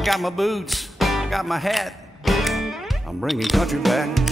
I got my boots, I got my hat. I'm bringing country back.